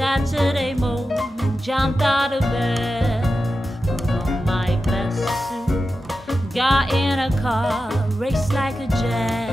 Saturday morning, jumped out of bed, put on my best suit, got in a car, raced like a jet,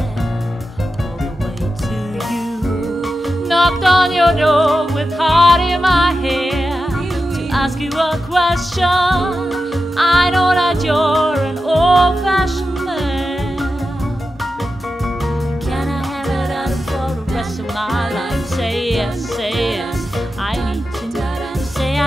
all the way to you. Knocked on your door with heart in my hair to ask you a question. I know that you're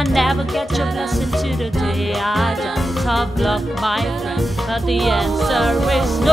I never get your blessing to the day I die. Tough luck, my friend, but the answer is no.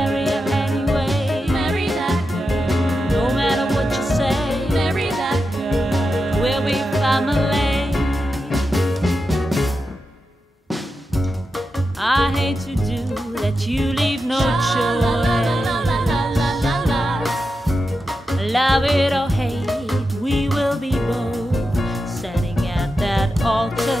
Altar.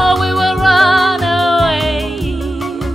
Or we will run away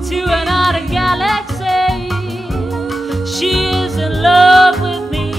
to another galaxy. She is in love with me,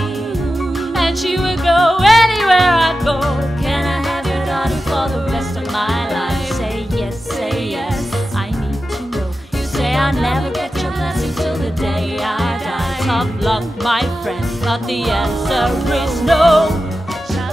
and she will go anywhere I go. Can I have your daughter for the rest of my life? Say yes, say yes. I need to know. You say I never get your blessing till the day I die. Tough luck, my friend, but the answer is no.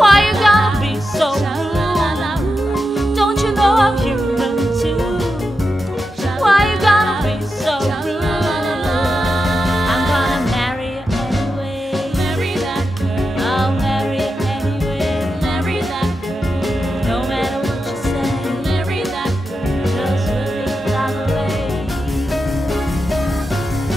Why you gotta be so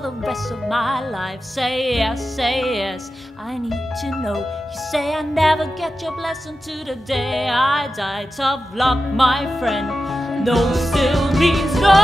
the rest of my life? Say yes, say yes. I need to know. You say I never get your blessing to the day I die. Tough luck, my friend. No still means no.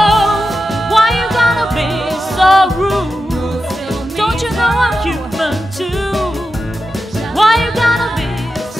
Why you gonna be so rude? Don't you know I'm human too? Why you gonna be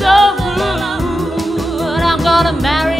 so rude? I'm gonna marry